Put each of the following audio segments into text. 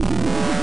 A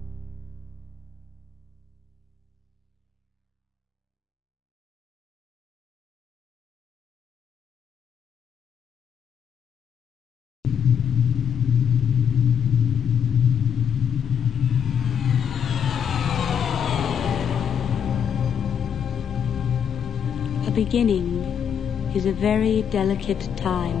beginning is a very delicate time.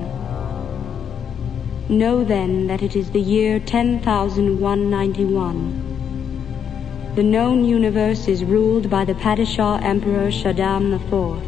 Know then that it is the year 10,191. The known universe is ruled by the Padishah Emperor Shaddam IV,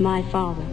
my father.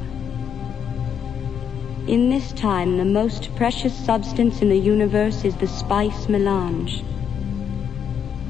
In this time, the most precious substance in the universe is the spice melange.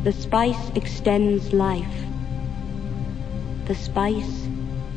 The spice extends life. The spice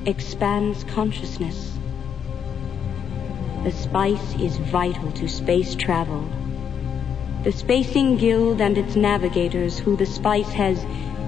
expands consciousness. The spice is vital to space travel. The Spacing Guild and its navigators, who the spice has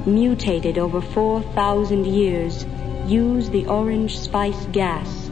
mutated over 4,000 years, use the orange spice gas,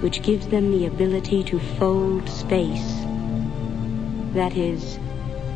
which gives them the ability to fold space. That is,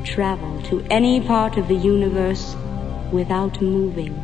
travel to any part of the universe without moving.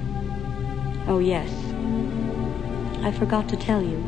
Oh, yes. I forgot to tell you.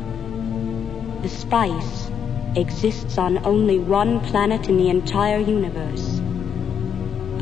The spice exists on only one planet in the entire universe.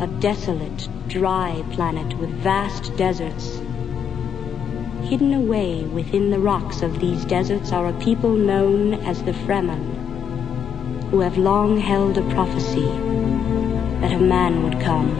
A desolate, dry planet with vast deserts. Hidden away within the rocks of these deserts are a people known as the Fremen, who have long held a prophecy that a man would come,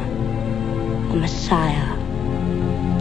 a Messiah,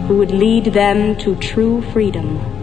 who would lead them to true freedom.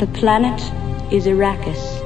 The planet is Arrakis,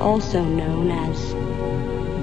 also known as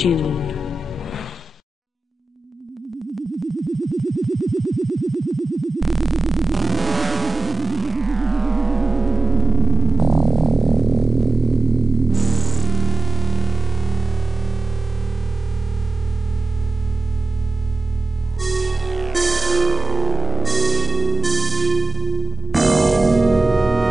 Dune.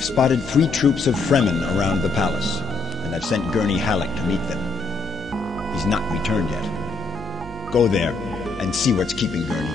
We've spotted three troops of Fremen around the palace, and I've sent Gurney Halleck to meet them. He's not returned yet. Go there and see what's keeping Gurney.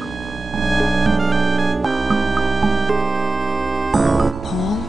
Paul,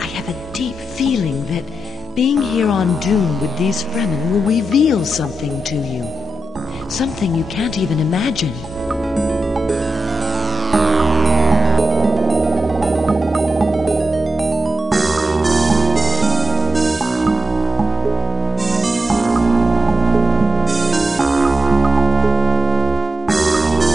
I have a deep feeling that being here on Dune with these Fremen will reveal something to you. Something you can't even imagine.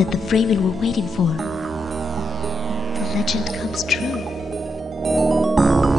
That the Fremen were waiting for. The legend comes true.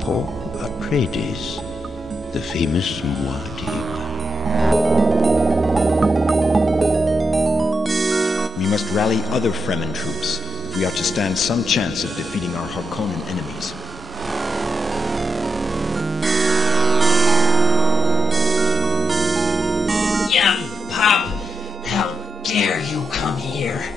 Paul Atreides, the famous Muad'Dib. We must rally other Fremen troops if we are to stand some chance of defeating our Harkonnen enemies.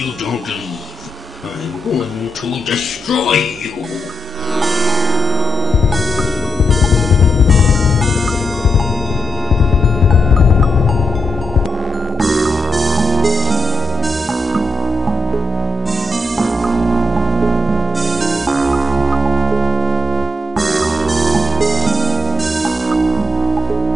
You don't leave, I'm going to destroy you.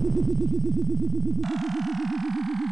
Ah!